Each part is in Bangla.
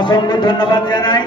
অসংখ্য ধন্যবাদ জানাই।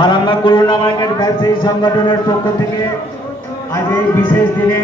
আর আমরা করুণা মার্কেট ব্যবসায়ী সংগঠনের পক্ষ থেকে আজ এই বিশেষ দিনে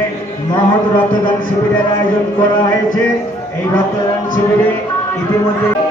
মহৎ রক্তদান শিবিরের আয়োজন করা হয়েছে। এই রক্তদান শিবিরে ইতিমধ্যে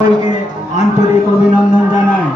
সকলকে আন্তরিক অভিনন্দন জানাই।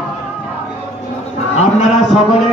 আপনারা সকলে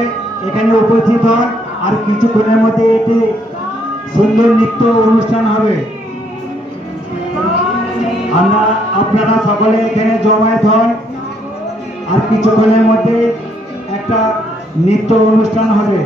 এখানে উপস্থিত হন আর কিছুক্ষণের মধ্যে এটি সুন্দর নৃত্য অনুষ্ঠান হবে। আমরা, আপনারা সকলে এখানে জমায়েত হন আর কিছুক্ষণের মধ্যে একটা নৃত্য অনুষ্ঠান হবে।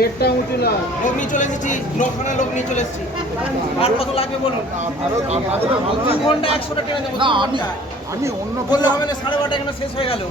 গেটটা উঁচু না। লোক নিয়ে চলে এসেছি নখানা লোক নিয়ে চলে এসেছি। আর কত লাগবে বলুন? দু ঘণ্টা একশোটা ট্রেনে যাব না আমি আমি অন্য বললে হবে না সাড়ে বারোটা এখানে শেষ হয়ে গেল।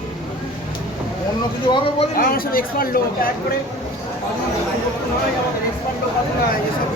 অন্য কিছু হবে বলি আমার সাথে এক্সপার্ট লোক এক করে। এক্সপার্ট লোক আছে না এসব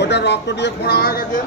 ওটা রক্ত দিয়ে খোঁড়া হয়ে গেছে।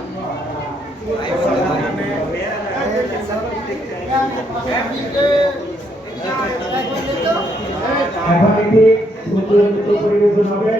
এখন একটি সুন্দর পরিবেশন হবে।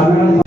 আপনারা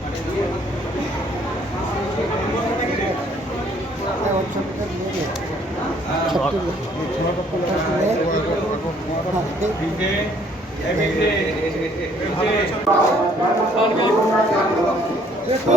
একটু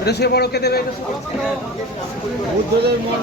এটা সে বড় কে দেবে এটা বুদ্ধদের মন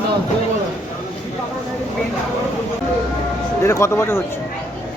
এটা কত বছর হচ্ছে?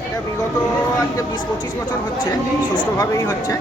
এটা বিগত আজকে বিশ পঁচিশ বছর হচ্ছে সুষ্ঠুভাবেই হচ্ছে।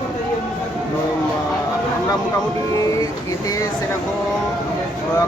তো আমরা মোটামুটি এতে সেরকম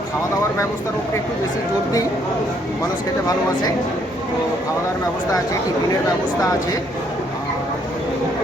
খাওয়া দাওয়ার ব্যবস্থার উপরে একটু বেশি জোর দিই। মানুষ খেতে ভালোবাসে। খাওয়া দাওয়ার ব্যবস্থা আছে টিফিনের ব্যবস্থা আছে।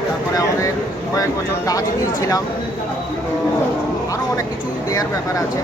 তারপরে আমাদের কয়েক বছর কাজ দিয়েছিলাম। আরও অনেক কিছু দেওয়ার ব্যাপার আছে।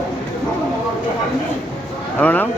আমার নাম?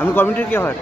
আমি কমিটির কে হয়?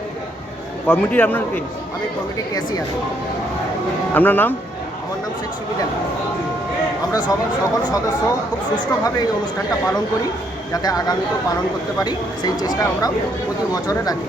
কমিটির আপনার কি? আমি কমিটির ক্যাশিয়ার আপনার নাম? আমার নাম শেখ সুবিধা। আমরা সব সকল সদস্য খুব সুষ্ঠুভাবে এই অনুষ্ঠানটা পালন করি যাতে আগামীতেও পালন করতে পারি। সেই চেষ্টা আমরা প্রতি বছরে রাখি।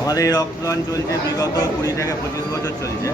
আমাদের এই রক্তদান চলছে বিগত কুড়ি থেকে পঁচিশ বছর চলছে।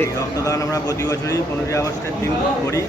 এই রক্তদান আমরা প্রতি বছরই পনেরোই আগস্টের দিন করি।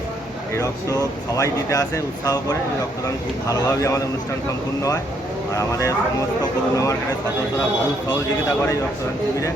এই রক্ত সবাই দিতে আসে উৎসাহ করে। রক্তদান খুব ভালোভাবেই আমাদের অনুষ্ঠান সম্পূর্ণ হয়। আর আমাদের সমস্ত করোনা মার্কেটের সদস্যরা বহু সহযোগিতা করে এই রক্তদান শিবিরে।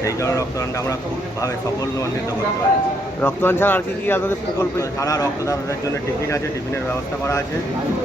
সেই জন্য রক্তদানটা আমরা খুবভাবে সফলমণ্ডিত করতে পারি। রক্তদান ছাড়া আর কি কি আপনাদের প্রকল্প সারা রক্তদাতাদের জন্য টিফিন আছে টিফিনের ব্যবস্থা করা আছে।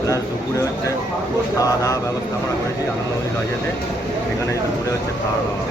প্লাস দুপুরে হচ্ছে খাওয়া দাওয়া ব্যবস্থা আমরা করেছি আনন্দময়ী লজেতে। সেখানে দুপুরে হচ্ছে খাওয়া দাওয়া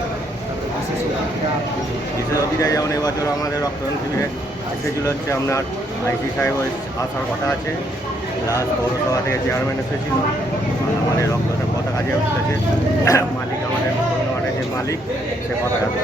বিশেষ অতিথিরা যেমন এবছর আমাদের রক্তদান শিবিরে এসেছিল হচ্ছে আপনার আইসি সাহেব আসার কথা আছে প্লাস পৌরসভা থেকে চেয়ারম্যান এসেছিল আমাদের রক্তদান কথা কাজে উঠতেছে মালিক আমাদের পৌরসভার যে মালিক সে কথা আছে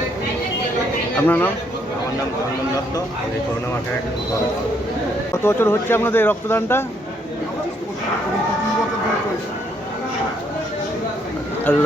আপনার নাম? আমার নাম চন্দন দত্ত আমি করোনা মার্কেটের কত বছর হচ্ছে আপনাদের রক্তদানটা?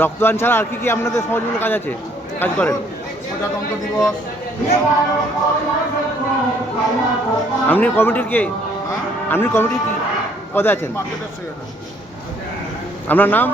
রক্তদান ছাড়া আর কি কি আপনাদের সমাজমূলক কাজ আছে? কাজ করেন? প্রজাতন্ত্র দিবস। আপনি কমিটির কে? হ্যাঁ? আপনি কমিটির কি পদে আছেন? আপনার নাম?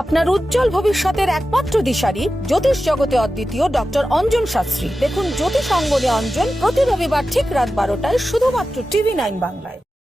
আপনার উজ্জ্বল ভবিষ্যতের একমাত্র দিশারি জ্যোতিষ জগতে অদ্বিতীয় ডক্টর অঞ্জন শাস্ত্রী। দেখুন জ্যোতিষ অঙ্গনে অঞ্জন প্রতি রবিবার ঠিক রাত বারোটায় শুধুমাত্র টিভি নাইন বাংলায়।